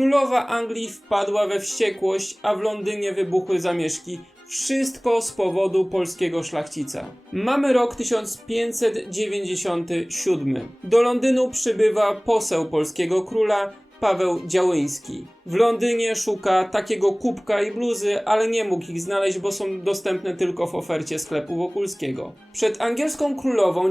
Królowa Anglii wpadła we wściekłość, a w Londynie wybuchły zamieszki. Wszystko z powodu polskiego szlachcica. Mamy rok 1597. Do Londynu przybywa poseł polskiego króla Paweł Działyński. W Londynie szuka takiego kubka i bluzy, ale nie mógł ich znaleźć, bo są dostępne tylko w ofercie sklepu Wokulskiego. Przed angielską królową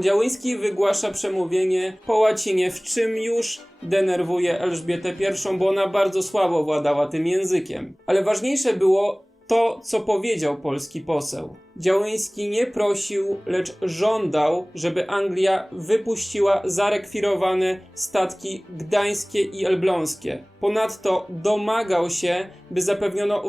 Działyński wygłasza przemówienie po łacinie, w czym już denerwuje Elżbietę I, bo ona bardzo słabo władała tym językiem. Ale ważniejsze było to, co powiedział polski poseł. Działyński nie prosił, lecz żądał, żeby Anglia wypuściła zarekwirowane statki gdańskie i elbląskie. Ponadto domagał się, by zapewniono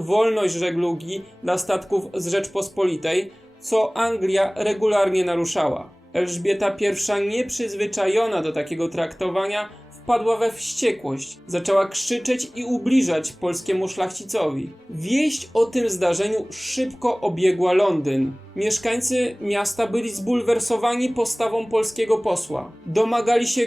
wolność żeglugi dla statków z Rzeczpospolitej, co Anglia regularnie naruszała. Elżbieta I, nieprzyzwyczajona do takiego traktowania, wpadła we wściekłość. Zaczęła krzyczeć i ubliżać polskiemu szlachcicowi. Wieść o tym zdarzeniu szybko obiegła Londyn. Mieszkańcy miasta byli zbulwersowani postawą polskiego posła. Domagali się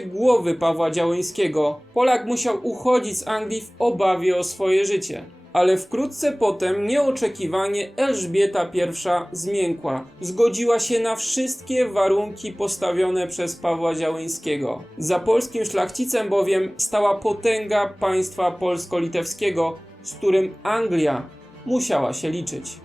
głowy Pawła Działyńskiego. Polak musiał uchodzić z Anglii w obawie o swoje życie ale wkrótce potem nieoczekiwanie Elżbieta I zmiękła. Zgodziła się na wszystkie warunki postawione przez Pawła Działyńskiego. Za polskim szlachcicem bowiem stała potęga państwa polsko-litewskiego, z którym Anglia musiała się liczyć.